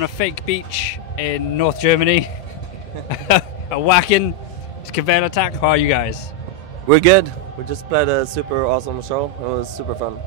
on a fake beach in North Germany. a Wacken. It's Kvelertak. How are you guys? We're good. We just played a super awesome show. It was super fun.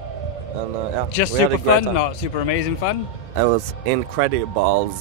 And uh, yeah, Just we had a super fun, time. not super amazing fun. It was incredible.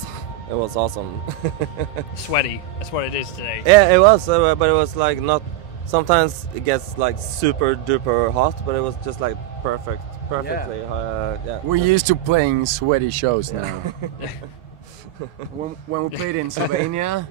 It was awesome. Sweaty. That's what it is today. yeah, it was, uh, but it was like not. Sometimes it gets like super duper hot, but it was just like perfect, perfectly. Uh, yeah. We're used to playing sweaty shows now. when, when we played in Slovenia,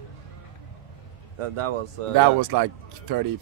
That, that was. Uh, that yeah. was like 30,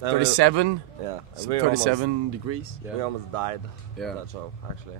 That was- 37, Yeah. so 37 Almost, degrees. we almost died. Yeah. That show actually.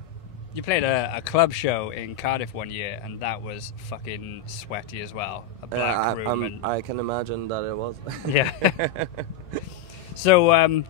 You played a, a club show in Cardiff one year, and that was fucking sweaty as well. A Uh, black I, room. And, I can imagine that it was. yeah. so, um,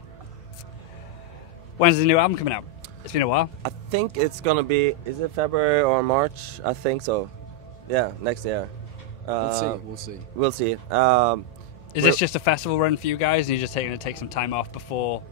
when's the new album coming out? It's been a while. I think it's gonna be. Is it February or March? I think so. Yeah, next year. Uh, We'll see. We'll see. We'll see. Um, Is this just a festival run for you guys, and you're just taking to take some time off before?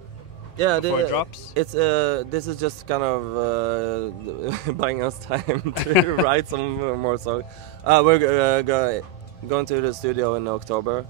yeah, Before it the- drops? It's uh, this is just kind of uh, buying us time to write some more songs. Uh, we're uh, go, going to the studio in October,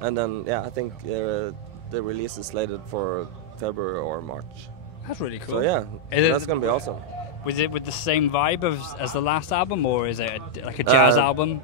and then yeah, I think uh, the release is slated for February or March. That's really cool. So yeah, Is it- that's gonna be awesome. Was it with the same vibe of, as the last album, or is it a, like a jazz Uh, album?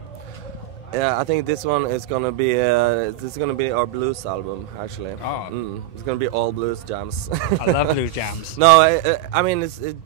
Yeah, I think this one is gonna be uh, this is gonna be our blues album actually. Oh. Mm, it's gonna be all blues jams. I love blues jams. no, I, I mean it's it,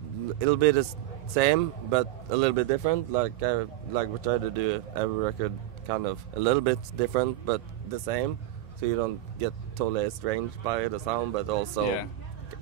it'll be the same but a little bit different. Like uh, like we try to do every record kind of a little bit different but the same, so you don't get totally estranged by the sound, but also Yeah.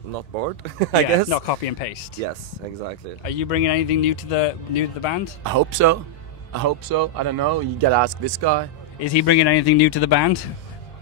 Not bored. I yeah, guess. not copy and paste. Yes, exactly. Are you bringing anything new to the new to the band? I hope so. I hope so. I don't know. You gotta ask this guy. Is he bringing anything new to the band?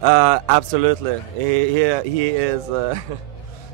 Uh, absolutely. He he, he is. Uh,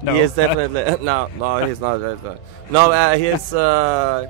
No. He is definitely no, no. He's not. uh, No, uh, he's. Uh,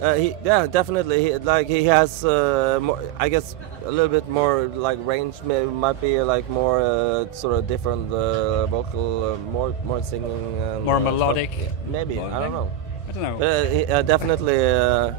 uh, he, yeah, definitely. He, like he has, uh, more, I guess, a little bit more like range. Maybe might be like more uh, sort of different uh, vocal, uh, more more singing, and, More uh, stuff. melodic? Maybe I don't know. I don't know. But, uh, he, uh, definitely, uh,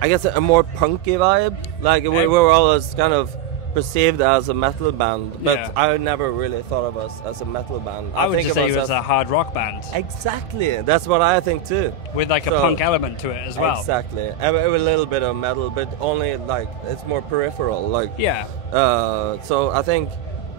I guess a more punky vibe. Like we, we were always kind of perceived as a metal band, but Yeah. I never really thought of us as a metal band. I would think just of say was as- a hard rock band Exactly, that's what I think too. with like a punk element to it as well. Exactly, a, a little bit of metal, but only like it's more peripheral. Like Yeah. uh, so I think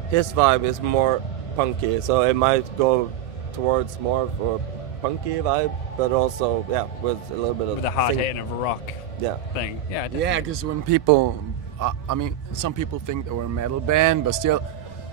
his vibe is more punky, so it might go towards more of a punky vibe, but also yeah, with a little bit of With a hard sing- hitting of rock Yeah. thing. Yeah. Yeah, because when people, uh, I mean, some people think that we're a metal band, but still,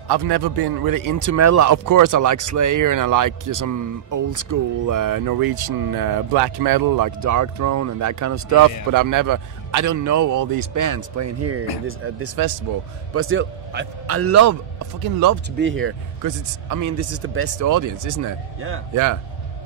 I've never been really into metal. Of course, I like Slayer and I like uh, some old school uh, Norwegian uh, black metal, like Darkthrone and that kind of stuff. Yeah. But I've never, I don't know all these bands playing here at this, at this festival. But still, I, I love, I fucking love to be here because it's, I mean, this is the best audience, isn't it? Yeah. Yeah.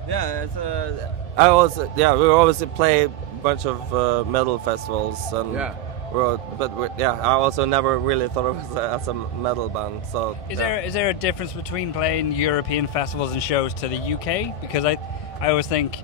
Yeah, it's uh, I always yeah we always play a bunch of uh, metal festivals and Yeah. we're, but we, yeah I also never really thought of us as a metal band so Is yeah. there is there a difference between playing European festivals and shows to the UK? Because I I always think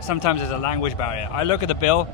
sometimes there's a language barrier. I look at the bill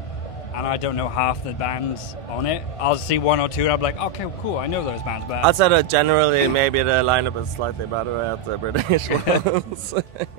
and I don't know half the bands on it. I'll see one or two and I'll be like, okay, cool, I know those bands, but I'd say that generally maybe the lineup is slightly better at the British ones.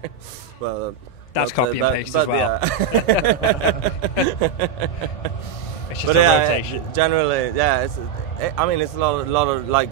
well, That's copy and paste as well. Yeah. it's just but a yeah, rotation. generally, yeah. It's, I mean, it's a lot, of, lot of like,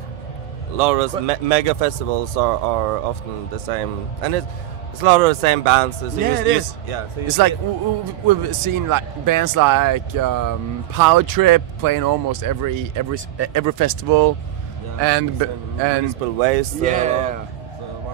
a lot of me- mega festivals are, are often the same, and it's it's a lot of the same bands. So Yeah, you, it is. Yeah, so It's like it- we've seen like bands like um, Power Trip playing almost every every every festival, yeah, and and Municipal Waste. Yeah.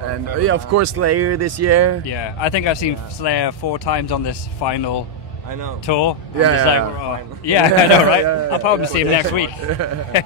So one of and my uh, yeah, of course Slayer this year. Yeah, I think I've seen Slayer four times on this final I know. tour. I'm Yeah, yeah, like, oh, yeah, I know, right? Yeah, yeah, I'll probably yeah. see him next week.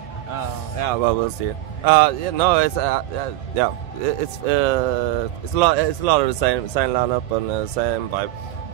Yeah, well, we'll see. Uh, yeah, no, it's uh, uh, yeah, it's uh, it's a lot. It's a lot of the same same lineup and the same vibe.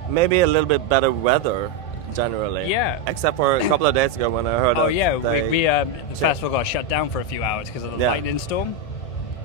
Maybe a little bit better weather generally. Yeah. Except for a couple of days ago when I heard. Oh yeah, we, we uh, the festival got shut down for a few hours because of the Yeah. lightning storm.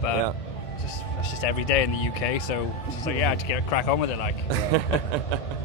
But Yeah. It's just it's just every day in the UK, so it's just like yeah, to get crack on with it. Like,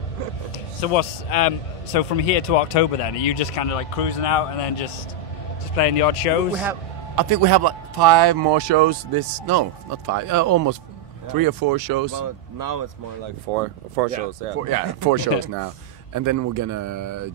So what's um, so from here to October? Then are you just kind of like cruising out and then just just playing the odd shows? We have, I think we have like five more shows. This no, not five, uh, almost three or four shows. Well, now it's more like four, four shows. Yeah. Four, yeah, four shows now, and then we're gonna.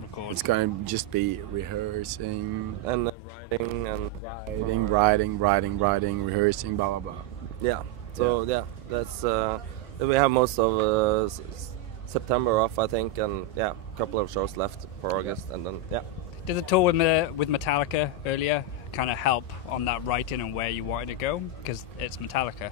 Record. It's gonna just be rehearsing, And uh, writing and writing, writing, writing, writing, rehearsing, blah blah blah. yeah. So yeah, that's uh, we have most of uh, s- s- September off, I think, and yeah, a couple of shows left for August, and then yeah. Did the tour with Me- with Metallica earlier kind of help on that writing and where you wanted to go? Because it's Metallica.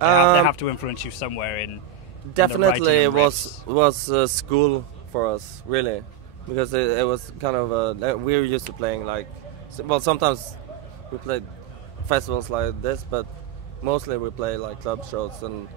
They, have, they Um, have to influence you somewhere in. Definitely, writing it was riffs. was uh, school for us, really, because it, it was kind of uh, we were used to playing like, s- well, sometimes we play festivals like this, but mostly we play like club shows, and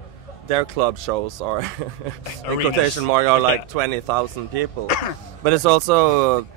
their club shows are, in quotation mark, are like Yeah. twenty thousand people. but it's also,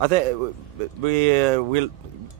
I think uh, we uh, we.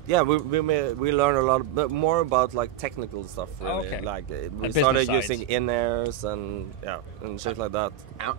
Yeah, we, we may- we learn a lot, but more about like technical stuff. Really, Okay. like uh, we started side. using in-ears and yeah, and shit like that.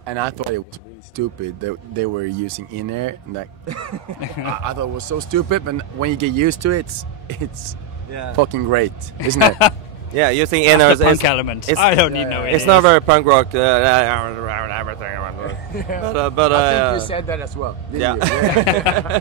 And I thought it was really stupid that they were using in-ear. Like, I, I thought it was so stupid, but when you get used to it, it's, it's Yeah. fucking great, isn't it? Yeah, using That's inners the punk is element. it's- I don't need yeah, no. yeah. it's not very punk rock. Uh, uh, everything. But uh, but I think uh, you said that as well. Didn't yeah.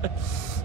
you?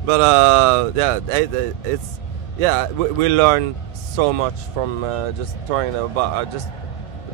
but uh, yeah, it, it- it's yeah. We, we learn so much from uh, just touring about uh, just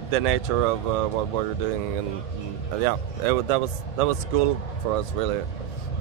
the nature of uh, what, what we're doing, and uh, yeah, it, that was that was school for us really.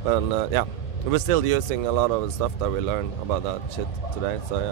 And uh, yeah, we're still using a lot of the stuff that we learned about that shit today. So yeah.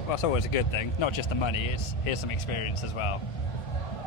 Well, that's always a good thing. Not just the money. It's here's some experience as well.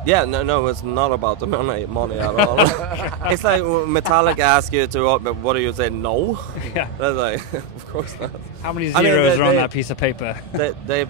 Yeah, no, no, it's not about the money, money at all. it's like when Metallica ask you to, oh, but what do you say? No. Yeah. That's like, of course not. How many I mean, zeros they- are on they- that piece of paper? They, they,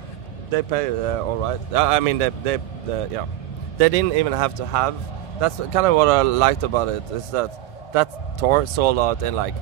they pay uh, all right. I mean, they, they, they, yeah, they didn't even have to have. That's kind of what I liked about it is that that tour sold out in like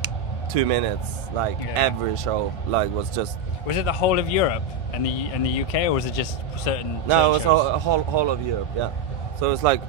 two minutes. Like Yeah. every show, like was just Was it the whole of Europe and the and the UK, or was it just certain? No, it was whole, whole whole of Europe. Yeah, so it was like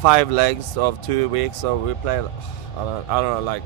five legs of two weeks. So we played. I don't, I don't know, like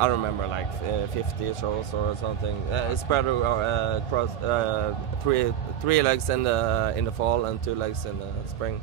I don't remember, like uh, 50 shows or something. Uh, it's spread uh, across uh, three three legs in the in the fall and two legs in the spring.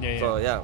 Yeah, yeah. So yeah.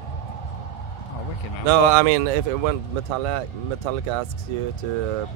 Oh, wicked, man. No, I mean, if it, when Metallica, Metallica asks you to,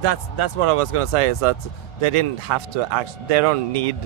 that's that's what I was gonna say is that they didn't have to act. They don't need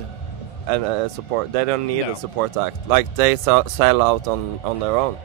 a, support. They don't need No. a support act. Like they sell, out on on their own,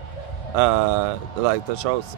uh, like the shows.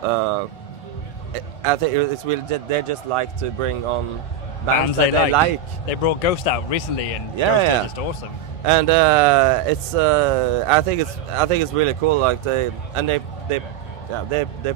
I- think it's really they just like to bring on bands, bands that they, like. They brought Ghost out recently, and Yeah, Ghost yeah. is just awesome. and uh, it's uh, I think it's I think it's really cool. Like they and they they yeah they they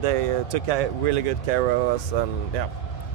they uh, took really good care of us, and yeah,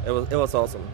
it was it was awesome.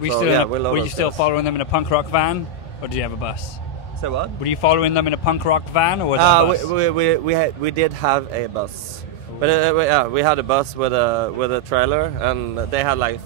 Were you So, still, yeah, a- we love were you still following them in a punk rock van, or did you have a bus? So what? Were you following them in a punk rock van, or was Uh, a bus? we, we, we, we, had, we did have a bus, but uh, we, yeah, we had a bus with a with a trailer, and they had like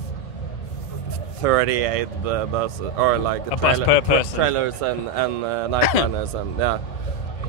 38 uh, buses or like A bus per person. trailers and and uh, nightliners and yeah,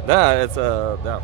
yeah, it's a yeah.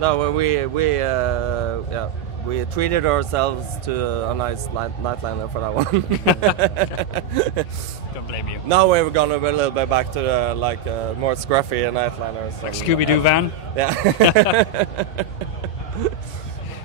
No, we we uh, yeah. We treated ourselves to a nice night, nightliner for that one. Don't blame you. now we're gonna be a little bit back to the like uh, more scruffy nightliners. Like Scooby Doo van. Yeah.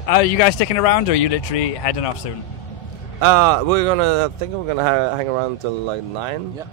Are you guys sticking around, or are you literally heading off soon? uh, we're gonna. I think we're gonna ha- hang around till like nine. Yeah.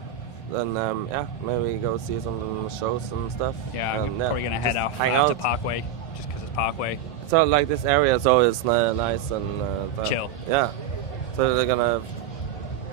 Then um, yeah, maybe go see some shows and stuff. Yeah, I'm and, probably gonna head just off Hang after out. Parkway, just because it's Parkway. So like this area is always ni- nice and uh, th- Chill. Yeah. So they're gonna.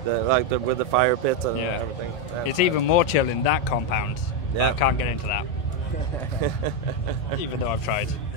The, like the, with the fire pit and Yeah. everything. Yeah. It's even more chill in that compound. Yeah. I can't get into that, even though I've tried.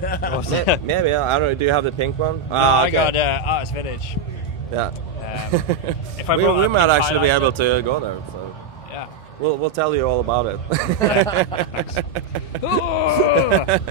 May- Maybe yeah, I don't know. Do you have the pink one? No, Ah, I okay. got uh, Artist Village. Yeah. Um, if I we, brought we a might pink actually be highlighter- able to go there. So Yeah. we'll we'll tell you all about it.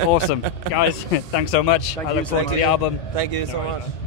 awesome, guys! Thanks so much. Thank I you look so forward to much. the album. Thank you so No worries, much. man.